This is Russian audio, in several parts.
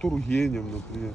Тургенев, например.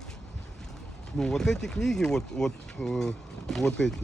Ну, вот эти книги, вот, вот, э, вот эти.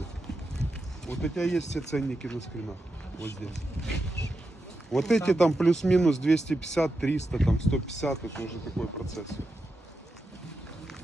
Вот у тебя есть все ценники на скринах. Вот здесь. Вот эти там плюс-минус 250, 300, там 150, это уже такой процесс.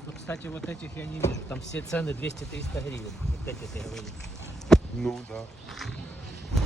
Ну, кстати, вот этих я не вижу. Там все цены 200-300 гривен. Вот эти ты говоришь. Ну да.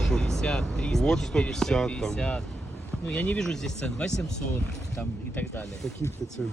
Что, 50, 300, Вот 400, 150 там. 50. Ну, я не вижу здесь цен. 800 там и так далее. Каких-то цен.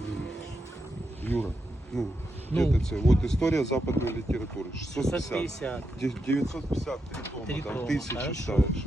Юра, ну, Ну. где-то цен. Вот история западной литературы. 650. 650. Де- 950, 3 тома, Три там тома, 1000 хорошо. ставишь.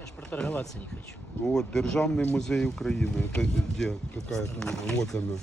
Я ж проторговаться не хочу. Вот, Державный музей Украины. Это где? Какая книга? Вот она.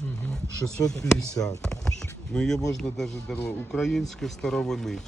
650. Ну ее можно даже дороже. Украинской старовины.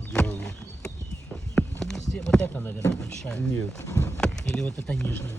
Где она? Здесь- вот это, наверное, большая. Нет. Или вот это нижняя.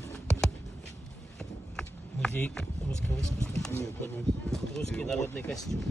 Музей русского искусства. Нет, Вот Русский Вот народный костюм.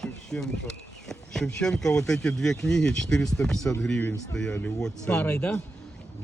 Шевченко. Шевченко вот эти две книги 450 гривен стояли. Вот цены. Парой, да?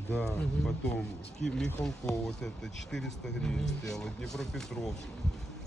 Да, Мгм. потом Михалков вот это 400 гривен Мгм. стояло, Днепропетровск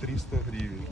300 гривен.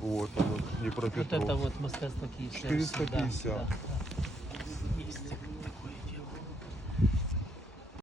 Вот оно, Вот Днепропетровск. это вот мастерство киевское. 450. Да, да, да.